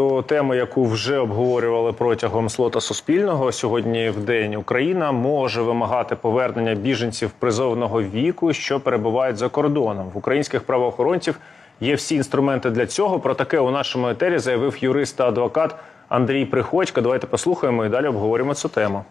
До теми, яку вже обговорювали протягом слота Суспільного, сьогодні в день Україна може вимагати повернення біженців призовного віку, що перебувають за кордоном. В українських правоохоронців є всі інструменти для цього. Про таке у нашому етері заявив юрист та адвокат Андрій Приходько. Давайте послухаємо і далі обговоримо цю тему.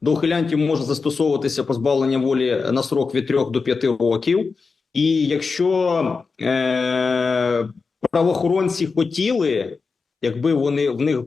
До ухилянтів може застосовуватися позбавлення волі на срок від 3 до 5 років. І якщо е, правоохоронці хотіли, якби вони в них е,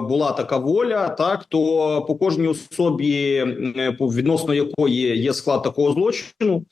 була така воля, так то по кожній особі, е, відносно якої є склад такого злочину,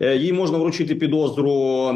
е, їй можна вручити підозру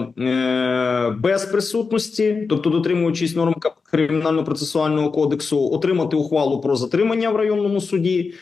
без присутності, тобто дотримуючись норм кримінально процесуального кодексу, отримати ухвалу про затримання в районному суді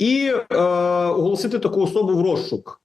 і е, оголосити таку особу в розшук.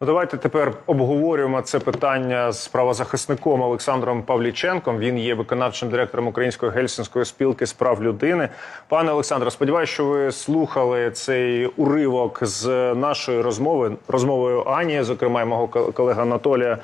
Ну, давайте тепер обговорюємо це питання з правозахисником Олександром Павліченком. Він є виконавчим директором Української гельсінської спілки з прав людини. Пане Олександре, сподіваюся, що ви слухали цей уривок з нашої розмови, розмовою Ані, зокрема, мого кол- колеги Анатолія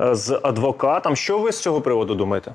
е, з адвокатом. Що ви з цього приводу думаєте?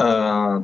Е,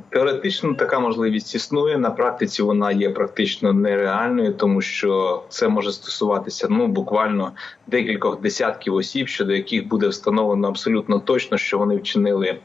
Теоретично така можливість існує. На практиці вона є практично нереальною, тому що це може стосуватися ну буквально декількох десятків осіб, щодо яких буде встановлено абсолютно точно, що вони вчинили.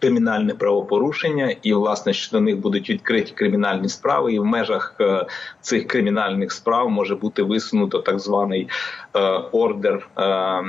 Кримінальне правопорушення, і власне щодо них будуть відкриті кримінальні справи, і в межах е, цих кримінальних справ може бути висунуто так званий е, ордер е,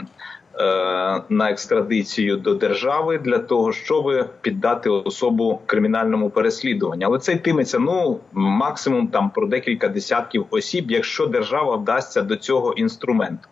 на екстрадицію до держави для того, щоб піддати особу кримінальному переслідуванню. Але це йтиметься ну максимум там про декілька десятків осіб, якщо держава вдасться до цього інструменту.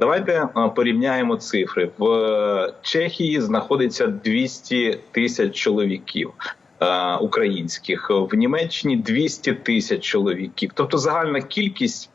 Давайте е, порівняємо цифри. В е, Чехії знаходиться 200 тисяч чоловіків. е, Українських в Німеччині 200 тисяч чоловіків, тобто загальна кількість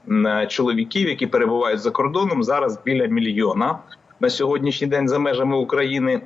чоловіків, які перебувають за кордоном, зараз біля мільйона на сьогоднішній день за межами України.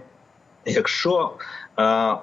Якщо е,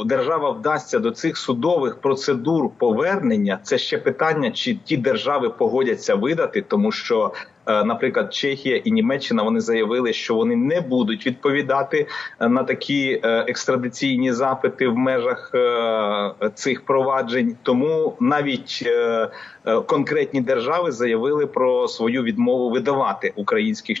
держава вдасться до цих судових процедур повернення, це ще питання, чи ті держави погодяться видати, тому що, наприклад, Чехія і Німеччина вони заявили, що вони не будуть відповідати е, на такі е, екстрадиційні запити в межах е, цих проваджень. Тому навіть е, е, конкретні держави заявили про свою відмову видавати українських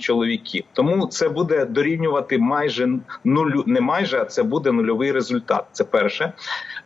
чоловіків. Тому це буде дорівнювати майже нулю, не майже, а це буде нульовий результат. Це перше.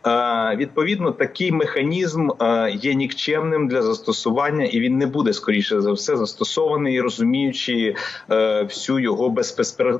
Е, відповідно, такий механізм е, є нікчемним для застосування, і він не буде скоріше за все застосований, розуміючи е, всю його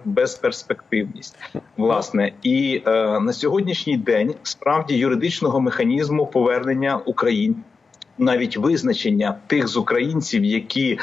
безперспективність. Власне, і на сьогоднішній день справді юридичного механізму повернення Україн навіть визначення тих з українців, які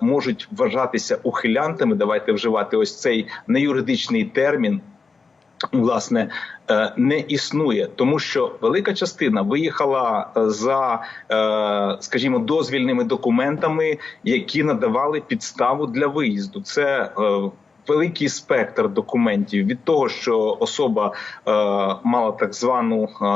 можуть вважатися ухилянтами. Давайте вживати ось цей неюридичний термін. Власне е, не існує, тому що велика частина виїхала е, за, е, скажімо, дозвільними документами, які надавали підставу для виїзду. Це великий спектр документів від того, що особа е, мала так звану е,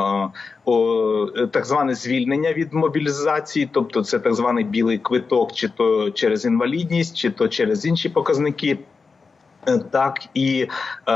о, так зване звільнення від мобілізації, тобто це так званий білий квиток, чи то через інвалідність, чи то через інші показники. Е, Так і е,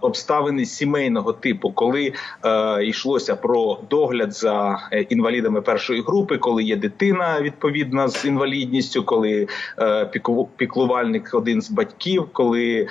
обставини сімейного типу, коли е, йшлося про догляд за е, інвалідами першої групи, коли є дитина відповідна з інвалідністю, коли е, піклувальник один з батьків, коли е,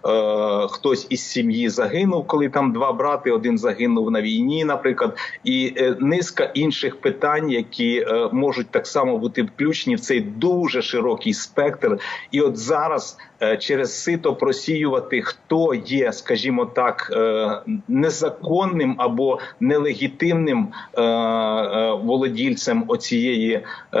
хтось із сім'ї загинув, коли там два брати, один загинув на війні, наприклад, і е, низка інших питань, які е, можуть так само бути включені в цей дуже широкий спектр. І от зараз через сито просіювати, хто є, скажімо так, е, незаконним або нелегітимним е, е, володільцем оцієї, е,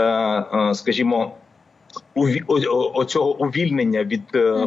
е, скажімо. Оцього увільнення від е, е,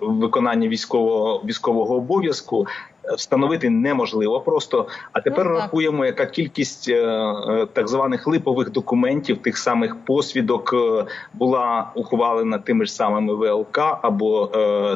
виконання військового військового обов'язку е, встановити неможливо просто. А тепер Ну, рахуємо, яка кількість е, е, так званих липових документів, тих самих посвідок е, була ухвалена тими ж самими ВЛК або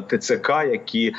ТЦК, які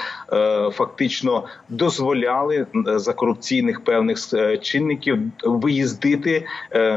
фактично дозволяли за корупційних певних чинників виїздити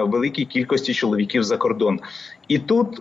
великій кількості чоловіків за кордон. І тут,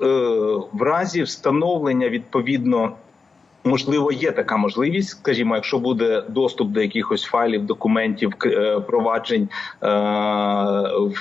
в разі встановлення відповідно Можливо, є така можливість, скажімо, якщо буде доступ до якихось файлів, документів, е, проваджень, е,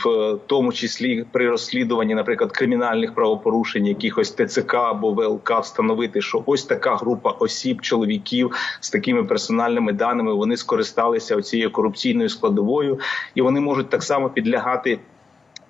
в тому числі при розслідуванні, наприклад, кримінальних правопорушень, якихось ТЦК або ВЛК, встановити, що ось така група осіб, чоловіків з такими персональними даними вони скористалися цією корупційною складовою, і вони можуть так само підлягати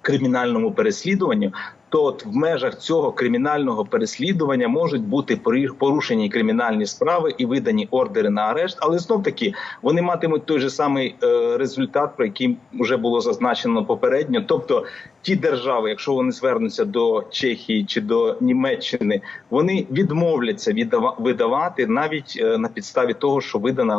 кримінальному переслідуванню, то от в межах цього кримінального переслідування можуть бути порушені кримінальні справи і видані ордери на арешт, але знов таки вони матимуть той же самий е, результат, про який вже було зазначено попередньо. Тобто ті держави, якщо вони звернуться до Чехії чи до Німеччини, вони відмовляться видавати навіть е, на підставі того, що видана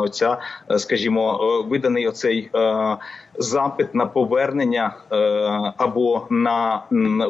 оця, е, скажімо, виданий оцей запит на повернення або на м,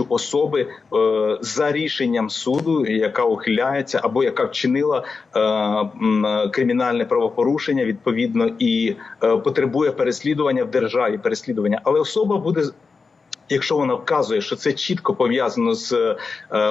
видачу особи е, за рішенням суду, яка ухиляється, або яка вчинила е, кримінальне правопорушення відповідно і е, потребує переслідування в державі. Переслідування, але особа буде Якщо вона вказує, що це чітко пов'язано з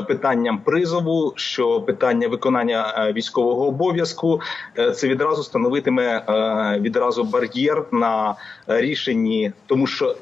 питанням призову, що питання виконання військового обов'язку, це відразу становитиме відразу бар'єр на рішенні, тому що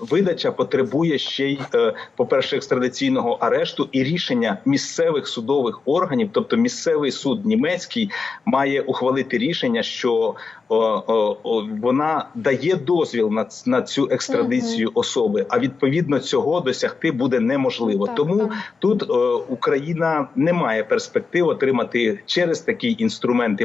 видача потребує ще й, е, по-перше, екстрадиційного арешту і рішення місцевих судових органів, тобто місцевий суд німецький має ухвалити рішення, що о, о, о, вона дає дозвіл на, на цю екстрадицію особи, а відповідно цього досягти буде неможливо. Так, Тому так. тут е, Україна не має перспектив отримати через такий інструмент і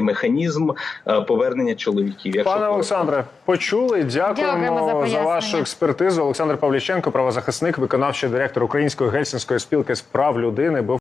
механізм е, повернення чоловіків. Якщо Пане. Олександре, почули. Дякуємо, Дякуємо за за, вашу експертизу. Олександр Павліченко, правозахисник, виконавчий директор Української гельсінської спілки з прав людини, був